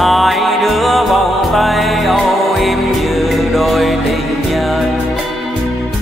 hai đứa vòng tay âu im như đôi tình nhân.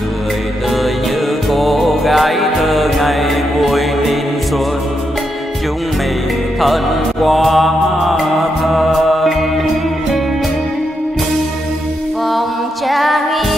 Cười tươi như cô gái thơ ngày vui tin xuân. Chúng mình thân quá thân. Vòng trang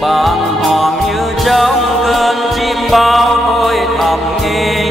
bàng hoàng như trong cơn chim bao tôi thầm nghĩ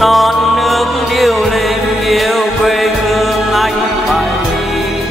non nước điêu linh yêu quê hương anh phải đi.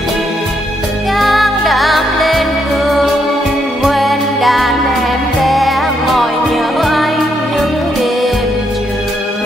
Gang đạm lên đường quên đàn em bé ngồi nhớ anh những đêm trường.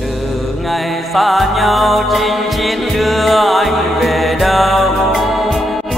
Từ ngày xa nhau chinh chiến đưa anh về đâu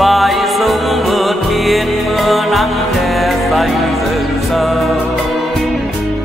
vai súng vượt biên mưa nắng che xanh rừng sâu.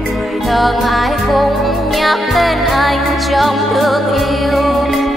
Người thơ ai cũng nhắc tên anh trong thương yêu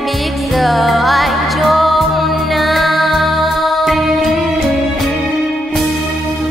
biết giờ anh chốn nào.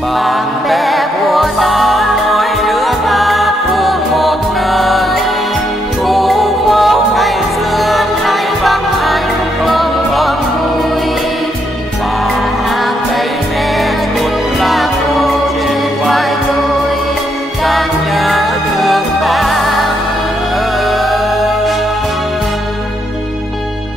Bạn bè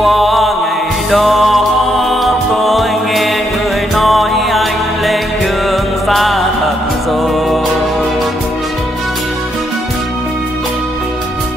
qua ngày đó tôi nghe người nói anh lên đường xa thật rồi.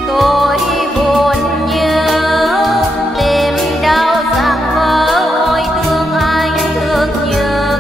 Tôi buồn nhớ tìm đau giang vỡ ôi thương anh thương nhớ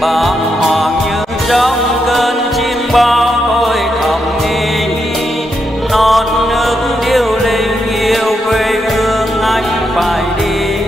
bàng hoàng như trong cơn non nước điêu linh yêu quê hương anh phải đi.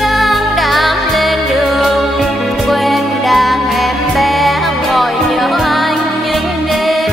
Đang đạm lên đường quên đàn em bé ngồi nhớ anh những đêm.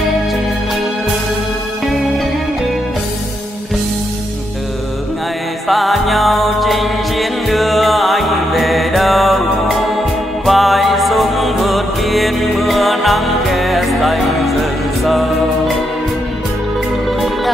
Trường từ ngày xa nhau chinh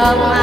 生啊。